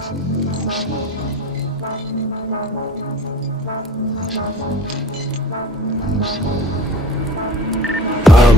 I'm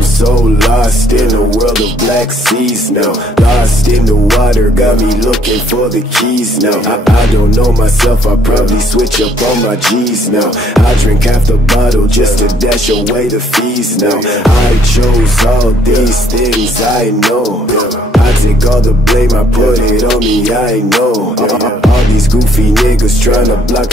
so lost in a world of black seas now. Lost in the water, got me looking for the keys now. I, I don't know myself, I probably switch up on my G's now. I drink half the bottle just to dash away the fees now. I chose all these things, I know. I take all the blame, I put it on me, I know. All, these goofy niggas tryna block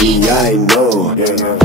me, I know.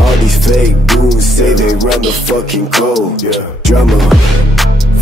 All these fake goons say they run the fucking code. Drama,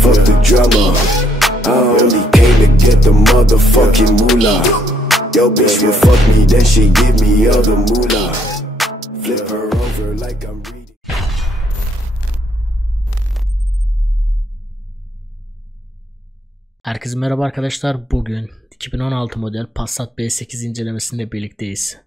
fuck the drama. I only came to get the motherfucking moolah. Yo, bitch will fuck me, then she give me all the moolah. Flip her over like I'm Herkese merhaba arkadaşlar. Bugün 2016 model Passat B8 incelemesinde birlikteyiz.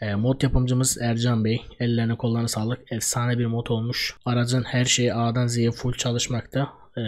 E, mod yapımcımız Ercan Bey. Ellerine kollarına sağlık. Efsane bir mod olmuş. Aracın her şeyi A'dan Z'ye full çalışmakta. E,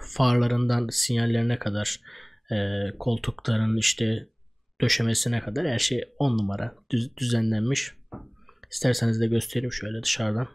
farlarından sinyallerine kadar, e, koltukların işte döşemesine kadar her şey 10 numara düz- düzenlenmiş. İsterseniz de göstereyim şöyle dışarıdan.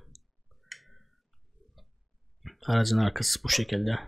Aracın arkası bu şekilde.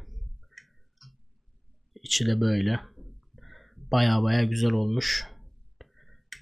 İçi de böyle. Baya baya güzel olmuş.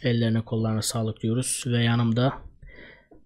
Ellerine kollarına sağlık diyoruz. Ve yanımda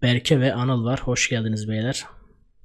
Berke ve Anıl var. Hoş geldiniz beyler.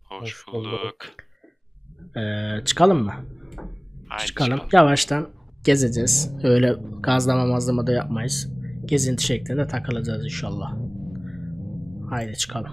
Hoş bulduk. Ee, çıkalım mı? Haydi çıkalım. çıkalım. Yavaştan gezeceğiz. Öyle gazlama mazlama da yapmayız. Gezinti şeklinde takılacağız inşallah. Haydi çıkalım.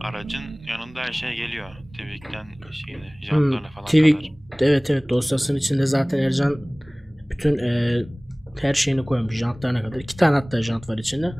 Aracın yanında her şey geliyor. Twigg'den şeyde, Hmm, jantlarına falan kadar. evet evet dosyasının içinde zaten Ercan bütün e, her şeyini koymuş jantlarına kadar. İki tane hatta jant var içinde.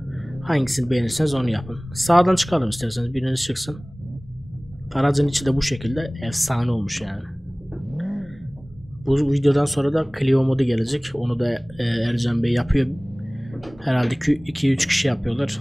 Hangisini beğenirseniz onu yapın. Sağdan çıkalım isterseniz biriniz çıksın. Aracın içi de bu şekilde efsane olmuş yani. Bu videodan sonra da Clio modu gelecek. Onu da e, Ercan Bey yapıyor. Herhalde 2-3 kişi yapıyorlar.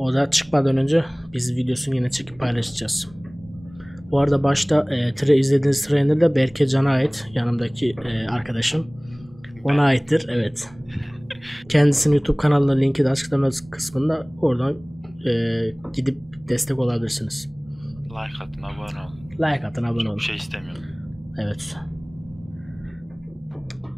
O da çıkmadan önce biz videosunu yine çekip paylaşacağız. Bu arada başta e, tra- izlediğiniz trailer de Berke Can'a ait. Yanımdaki e, arkadaşım. Ona aittir. Evet. Kendisinin YouTube kanalına linki de açıklama kısmında oradan e, gidip destek olabilirsiniz. Like atın, abone olun. Like atın, abone olun. Bir şey istemiyorum. Evet.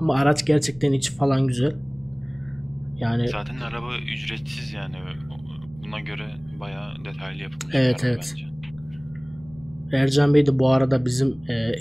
Ama araç gerçekten içi falan güzel. Yani Zaten araba ücretsiz yani. Buna göre bayağı detaylı yapılmış. Evet, evet. bence. Ercan Bey de bu arada bizim e,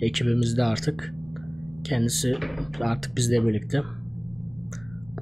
ekibimizde artık. Kendisi artık bizle birlikte.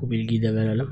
Bu bilgiyi de verelim.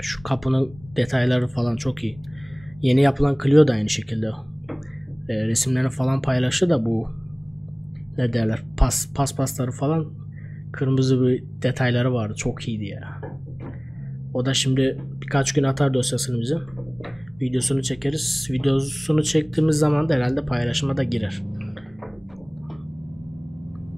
Şu kapının detayları falan çok iyi. Yeni yapılan Clio da aynı şekilde. E, resimlerini falan paylaştı da bu ne derler pas paspasları falan kırmızı bir detayları vardı. Çok iyiydi ya. O da şimdi birkaç gün atar dosyasını bize. Videosunu çekeriz. Videosunu çektiğimiz zaman da herhalde paylaşıma da girer.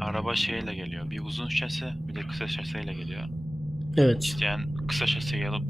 Araba şeyle geliyor. Bir uzun şase, bir de kısa şaseyle geliyor. Evet. İsteyen kısa şaseyi alıp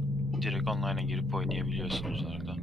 direkt online'a girip oynayabiliyorsunuz orada.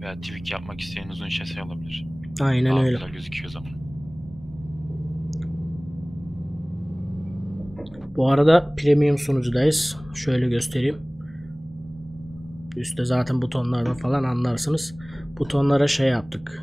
Veya Twig yapmak isteyen uzun şase alabilir. Aynen öyle. Altta gözüküyor zaman. Bu arada premium sunucudayız. Şöyle göstereyim. Üstte zaten butonlardan falan anlarsınız. Butonlara şey yaptık.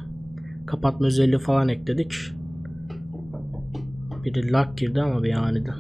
Kapatma özelliği falan ekledik. Bir de lock girdi ama bir aniden.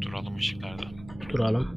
Duralım ışıklarda. Duralım.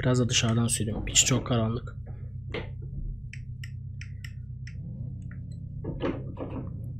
Biraz da dışarıdan süreyim. İçi çok karanlık.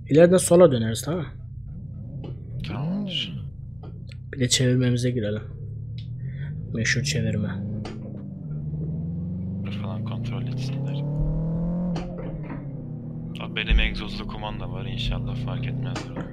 İleriden sola döneriz tamam mı? Bir de çevirmemize girelim. Meşhur çevirme. falan kontrol etsinler. Abi benim egzozlu kumanda var inşallah fark etmezler.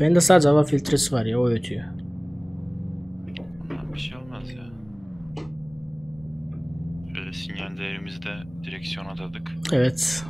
Bende sadece hava filtresi var ya o ötüyor. Ondan bir şey olmaz ya. Şöyle sinyal değerimizi de direksiyona adadık. Evet.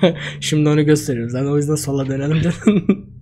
Şimdi onu gösteriyorum. Ben o yüzden sola dönelim dedim.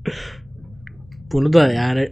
Bunu da yani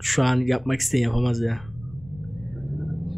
şu an yapmak isteyen yapamaz ya.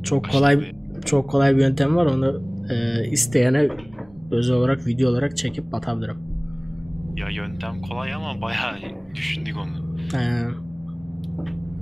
Çok kolay çok kolay bir yöntem var. Onu e, isteyene özel olarak video olarak çekip atabilirim. Ya yöntem kolay ama bayağı düşündük onu. He.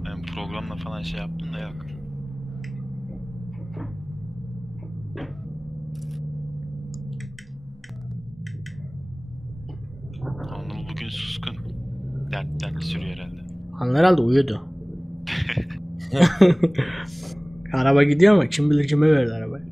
Ben programla falan şey yaptım da yok. Anıl bugün suskun. Dert dertli sürüyor herhalde. Anlar herhalde uyudu. Araba gidiyor ama kim bilir kime verdi arabayı.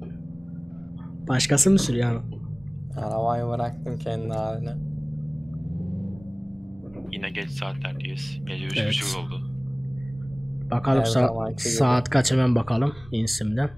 Başkası mı sürüyor ama? Arabayı bıraktım kendi haline. Yine geç saatlerdeyiz. Gece üç Evet. buçuk oldu. Bakalım Her sa- zamanki gibi. saat kaç hemen bakalım insimden.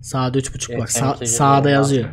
Saat üç buçuk bak Geçenki sa- gibi sağda olmaz. yazıyor.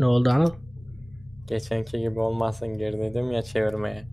Ne oldu Anıl? Geçenki gibi olmasın gir dedim ya çevirmeye.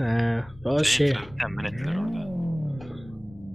Ee, o şey. Trafik Tembel ettiler orada.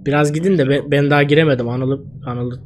Biraz gidin de ben, ben daha giremedim Anıl'ı Anıl'ı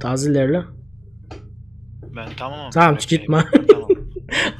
tazilerle. Ben tamam. Tamam, Bekle, gitme. Tamam.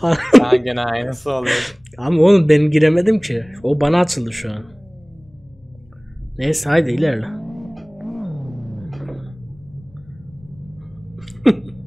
Daha gene aynısı oluyor. Ama oğlum ben giremedim ki. O bana açıldı şu an. Neyse haydi ilerle.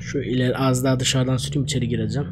Şu ileri az daha dışarıdan süreyim içeri gireceğim.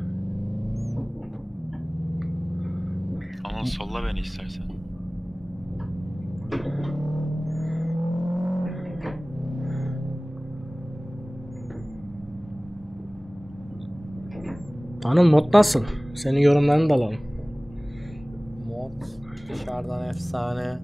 Anıl solla beni istersen. Anıl mod nasıl? Senin yorumlarını da alalım. Mod dışarıdan efsane.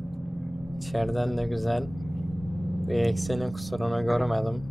İçeriden de güzel. Bir eksinin kusurunu görmedim.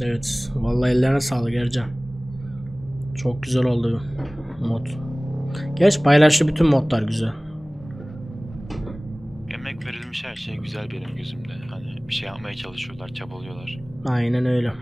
Evet. Vallahi ellerine sağlık Ercan. Çok güzel oldu mod. Geç paylaştı bütün modlar güzel. Emek verilmiş her şey güzel benim gözümde. Hani bir şey yapmaya çalışıyorlar, çabalıyorlar. Aynen öyle.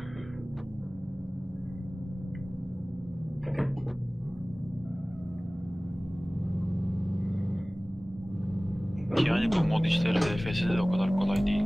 Ki yani bu mod işleri DFS'de de o kadar kolay değil.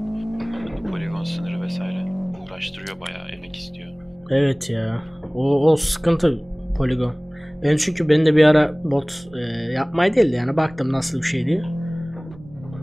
Hani poligon sınırı vesaire uğraştırıyor bayağı, emek istiyor. Evet ya. O, o sıkıntı poligon. Ben çünkü ben de bir ara bot e, yapmayı değil de yani baktım nasıl bir şey diye.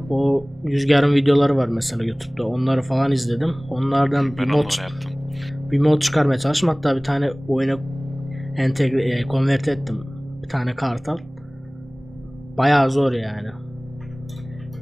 O Rüzgar'ın videoları var mesela YouTube'da. Onları falan izledim. Onlardan bir Ben mod onları yaptım. bir mod çıkarmaya çalıştım. Hatta bir tane oyuna entegre e, konvert ettim. Bir tane kartal. Bayağı zor yani.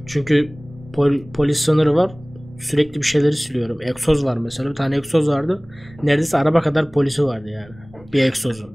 Çünkü pol- polis sınırı var. Sürekli bir şeyleri siliyorum. Egzoz var mesela. Bir tane egzoz vardı. Neredeyse araba kadar polisi vardı yani. Bir egzozun.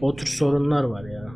O tür sorunlar var ya.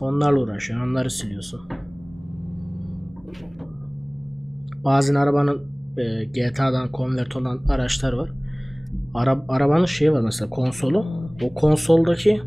Onlarla uğraşıyorsun. Onları siliyorsun. Bazen arabanın e, GTA'dan konvert olan araçlar var. Ara, arabanın şeyi var mesela konsolu. O konsoldaki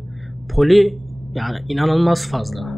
poli yani inanılmaz fazla.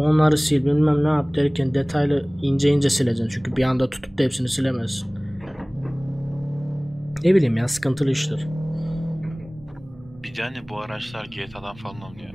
Onları sil bilmem ne yap derken detaylı ince ince sileceksin. Çünkü bir anda tutup da hepsini silemezsin. Ne bileyim ya sıkıntılı işler. Bir de hani bu araçlar GTA'dan falan alınıyor.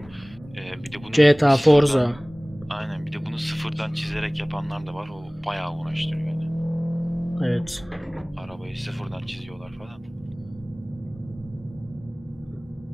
Ee, bir de bunu GTA, Forza. Aynen bir de bunu sıfırdan çizerek yapanlar da var. O bayağı uğraştırıyor yani. Evet. Arabayı sıfırdan çiziyorlar falan.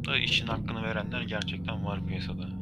Da işin hakkını verenler gerçekten var piyasada.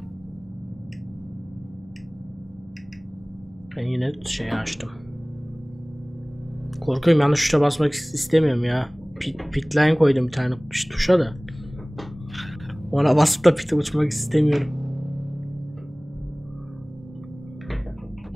Ben yine şey açtım. Korkuyorum yanlış tuşa basmak is- istemiyorum ya. Pit, pit line koydum bir tane tuşa da. Ona basıp da pite uçmak istemiyorum.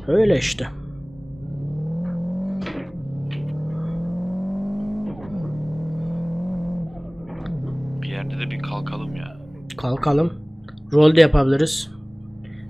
Öyle işte. Bir yerde de bir kalkalım ya. Kalkalım. Rol de yapabiliriz.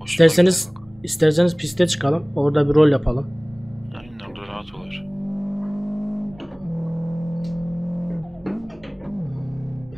Hoş İsterseniz. İsterseniz piste çıkalım. Orada bir rol yapalım. Aynen orada rahat olur.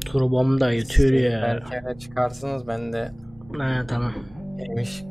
Turbom da yetiyor ya. Berke'yle çıkarsınız ben de Ha, tamam. neymiş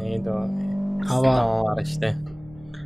neydi o? Hava. Tamam var işte.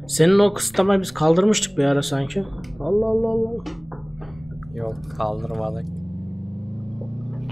Senin o kısıtlamayı biz kaldırmıştık bir ara sanki. Allah Allah Allah. Yok kaldırmadık.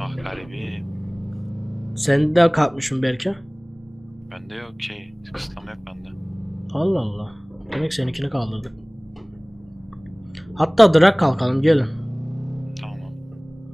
Ah garibim. Sen de kalkmışsın belki. Bende yok şey, kısıtlama yok bende. Allah Allah. Demek seninkini kaldırdık. Hatta drag kalkalım gelin. Tamam.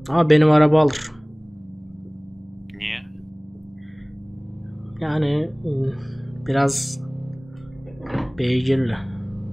Ama benim araba alır. Niye? Yani ıı, biraz beygirli.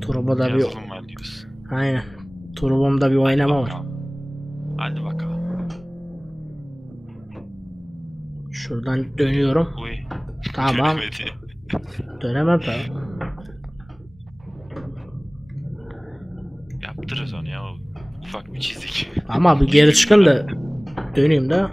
Turboda bir Yazılım var diyorsun. aynen. Turbomda bir oynama var. Hadi bakalım. Şuradan dönüyorum. Uy. Tamam. Dönemedi. Dönemem tabii. Yaptırırız onu ya. o Ufak bir çizik. Ama bir geri çıkın da döneyim de.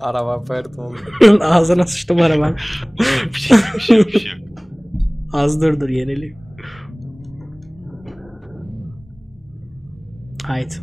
Araba pert oldu. Ağzına sıçtım arabanın. bir şey yok, bir şey yok, bir şey yok. Az dur dur yenileyim. Haydi.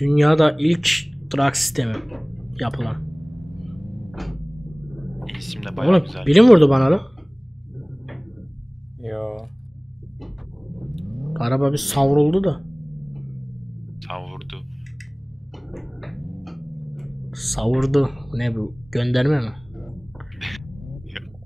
Dünyada ilk drag sistemi yapılan. İsim de bayağı Oğlum güzel. biri vurdu bana lan? Yo. Araba bir savruldu da. Savurdu. Savurdu. Ne bu? Gönderme mi?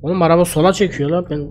Oğlum araba sola çekiyor lan. Ben,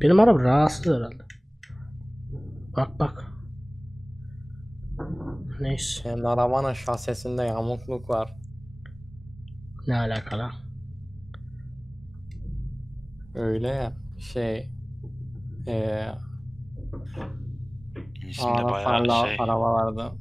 benim araba rahatsız herhalde. Bak bak. Neyse. Senin arabanın şasesinde yamukluk var. Ne alakalı? Öyle ya. Şey. Eee. İsim de Ara bayağı şey. arabalardı.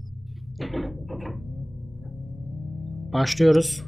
Başlıyoruz.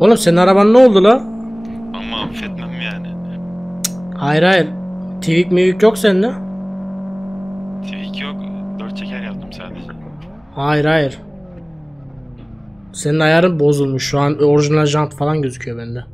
Oğlum senin araban ne oldu la? Ama affetmem yani. Hayır hayır. Tvik mivik yok sende. Tweak yok. Dört çeker yaptım sadece. Hayır hayır. Senin ayarın bozulmuş. Şu an orijinal jant falan gözüküyor bende.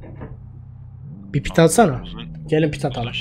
Bir pit atsana. Uzun, Gelin pit atalım.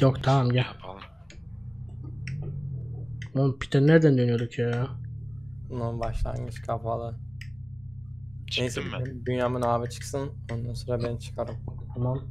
Yok tamam gel. Yapalım. Oğlum pit'e nereden dönüyorduk ya? Bunun başlangıç kapalı. Neyse Çıktım ben. Bünyamin abi çıksın. Ondan sonra ben çıkarım. Tamam.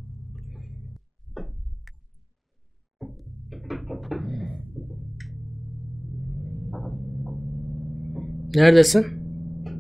Neredesin?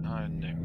Ha öndeyim.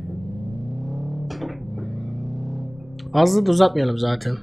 Fazla da uzatmayalım zaten.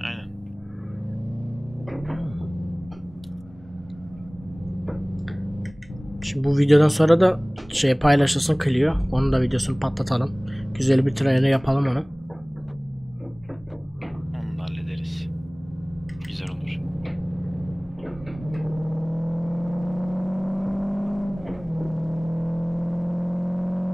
Aynen. Şimdi bu videodan sonra da şey paylaşılsın Clio. Onun da videosunu patlatalım. Güzel bir treni yapalım onu. Onu da hallederiz. Güzel olur.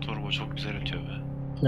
Turbo çok güzel ötüyor be.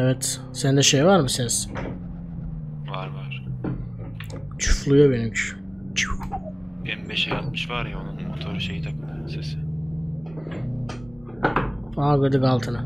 Evet. Sende şey var mı ses? Var var. Çufluyor benimki. Çuf. M5'e 60 var ya onun motoru şeyi takıldı sesi. Aa gıdık altına.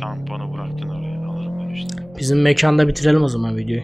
Tamponu bıraktın oraya alırım ben işte. Bizim mekanda bitirelim o zaman videoyu.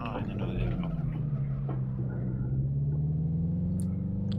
Aynen öyle yapalım.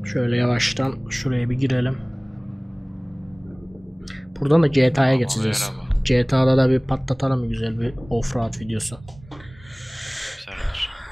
Şöyle yavaştan şuraya bir girelim. Buradan da GTA'ya geçeceğiz. GTA'da da bir patlatalım güzel bir offroad videosu.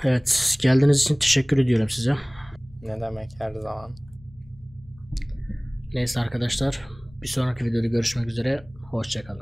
Evet geldiğiniz için teşekkür ediyorum size. Ne demek her zaman. Neyse arkadaşlar bir sonraki videoda görüşmek üzere. Hoşçakalın.